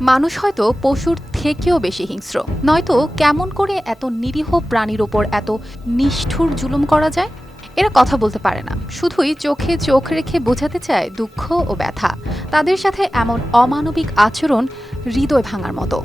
মানুষ হয়তো পশুর থেকেও বেশি হিংস্র। নয়তো কেমন করে এত নিরীহ প্রাণীর ওপর এত নিষ্ঠুর জুলুম করা যায়? এরা কথা বলতে পারে না। শুধুই চোখে চোখ রেখে বোঝাতে চায় দুঃখ ও ব্যথা। তাদের সাথে এমন অমানবিক আচরণ হৃদয় ভাঙার মতো।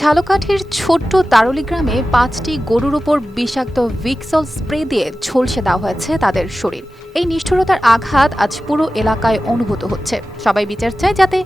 ঝালকাঠির ছোট্ট তারলি গ্রামে পাঁচটি গরুর ওপর বিষাক্ত ভিক্সল স্প্রে দিয়ে ঝলসে দেওয়া হয়েছে তাদের শরীর। এই নিষ্ঠুরতার আঘাত আজ পুরো এলাকায় অনুভূত হচ্ছে। সবাই বিচার চায় যাতে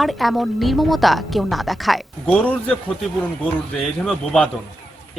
আর এমন নির্মমতা কেউ না দেখায়। গরুর যে ক্ষতিপূরণ, গরুর যে, এই যেন বোবাদন,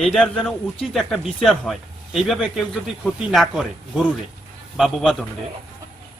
এইটার যেন উচিত একটা বিচার হয়। এইভাবে কেউ যদি ক্ষতি না করে গরুরে বা বোবাদনরে,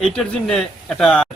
এইটার জন্য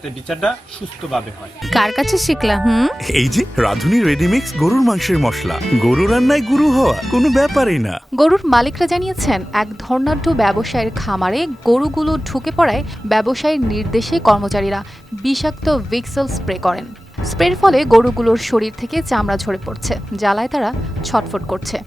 এটা বিচারটা সুস্থভাবে হয়। কার কাছে শিখলা হুম? এই যে রাধুনি রেডিমিক্স গরুর মাংসের মশলা। গরু রান্নায় গুরু হওয়া কোনো ব্যাপারই না। গরুর মালিকরা জানিয়েছেন এক ধর্নাঢ্য ব্যবসায়ের খামারে গরুগুলো ঢুকে পড়ায় ব্যবসায়ীর নির্দেশে কর্মচারীরা বিষাক্ত ভিক্সল স্প্রে করেন। স্প্রের ফলে গরুগুলোর শরীর থেকে চামড়া ঝরে পড়ছে জ্বালায় তারা ছটফট করছে।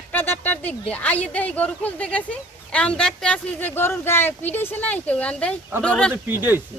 একটা দেড়টার দিক দিয়ে। আইয়ে দেই গরু খুঁজতে গেছি এখন দেখতে আসি যে গরুর গায়ে পিড়েছে নাই কেউ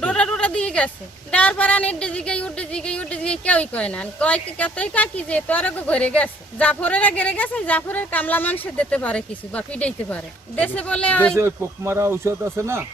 ডোরা ডোরা দিয়ে গেছে। দেওয়ার পর আন উডে জিগে কেউই কয় না। কয় কি কতই কাকি যে তোর ঘরে গেছে। জাফরেরা ঘরে গেছে জাফরের কামলা মাংস দিতে পারে কিছু বা পিড়াইতে পারে। দেশে বলে ওই দেশে ওই পোকমারা ঔষধ আছে না?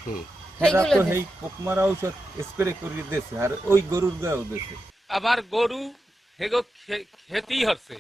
সেইগুলো তো সেই পোকমারা ঔষধ স্প্রে করিয়ে দেশে আর ওই গরুর গায়েও দেশে আমার গরু হেগো খে- খেতি হচ্ছে।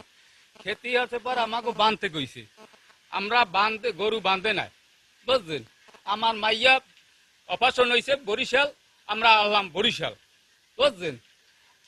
খেতি হচ্ছে পর আমাকে বাঁধতে কইছে আমরা বাঁধতে গরু বাঁধে নাই। বুঝলেন? আমার মাইয়া অপারেশন হয়েছে বরিশাল, আমরা আলাম বরিশাল। বুঝলেন?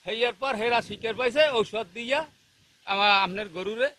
হেয়ার পর হেরা শিকার পাইছে, ঔষধ দিয়া আমার আপনার গরুরে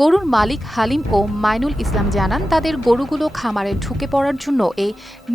গরুর মালিক হালিম ও মাইনুল ইসলাম জানান, তাদের গরুগুলো খামারে ঢুকে পড়ার জন্য এই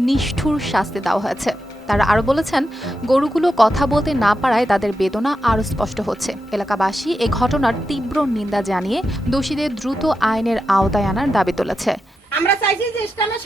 নিষ্ঠুর শাস্তি দেওয়া হয়েছে। তারা আরও বলেছেন, গরুগুলো কথা বলতে না পারায় তাদের বেদনা আরও স্পষ্ট হচ্ছে। এলাকাবাসী এ ঘটনার তীব্র নিন্দা জানিয়ে দোষীদের দ্রুত আইনের আওতায় আনার দাবি তুলেছে। আমরা চাইছি যে ইসলামে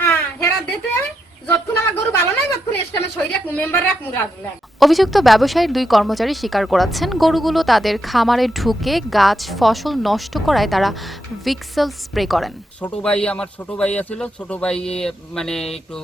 হ্যাঁ হেরা দিতে যতক্ষণ আমার গরু ভালো নাই, ততক্ষণ ইসলামে রাখব মেম্বার রাখ রাখলাম অভিযুক্ত ব্যবসায়ীর দুই কর্মচারী স্বীকার করাচ্ছেন গরুগুলো তাদের খামারে ঢুকে গাছ ফসল নষ্ট করায় তারা ভিক্সেল স্প্রে করেন। ছোট ভাই আমার ছোট ভাই আছিল। ছোট ভাই মানে একটু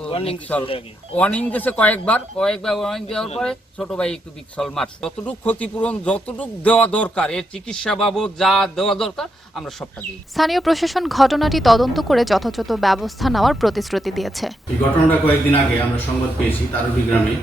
ওয়ার্নিং দিয়েছে কয়েকবার। কয়েকবার ওয়ার্নিং দেওয়ার পরে ছোট ভাই একটু বিকসল মারছে। যতটুকু ক্ষতিপূরণ যতটুকু দেওয়া দরকার এর চিকিৎসা বাবদ যা দেওয়া দরকার আমরা সবটা দিই। স্থানীয় প্রশাসন ঘটনাটি তদন্ত করে যথাযথ ব্যবস্থা নেওয়ার প্রতিশ্রুতি দিয়েছে। এই ঘটনাটা কয়েকদিন আগে আমরা সংবাদ পেয়েছি তারুলি গ্রামে।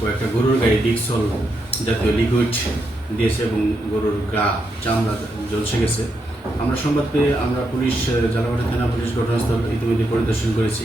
কয়েকটা গরুর গায়ে ডিক্সল জাতীয় লিকুইড দিয়েছে এবং গরুর গা চামড়া ঝলসে গেছে। আমরা সংবাদ পেয়ে আমরা পুলিশ আহ, জালাবাড়ি থানা পুলিশ ঘটনাস্থল ইতিমধ্যে পরিদর্শন করেছি।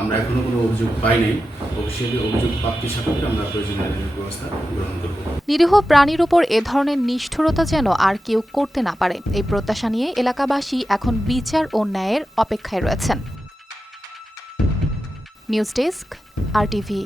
আমরা এখনও কোনো অভিযোগ পাই নাই। অবশ্যই অভিযোগ প্রাপ্তি সাপেক্ষে আমরা প্রয়োজনীয় ব্যবস্থা গ্রহণ করব। নিরীহ প্রাণীর ওপর এ ধরনের নিষ্ঠুরতা যেন আর কেউ করতে না পারে এই প্রত্যাশা নিয়ে এলাকাবাসী এখন বিচার ও ন্যায়ের অপেক্ষায় রয়েছেন। নিউজ ডেস্ক আর টিভি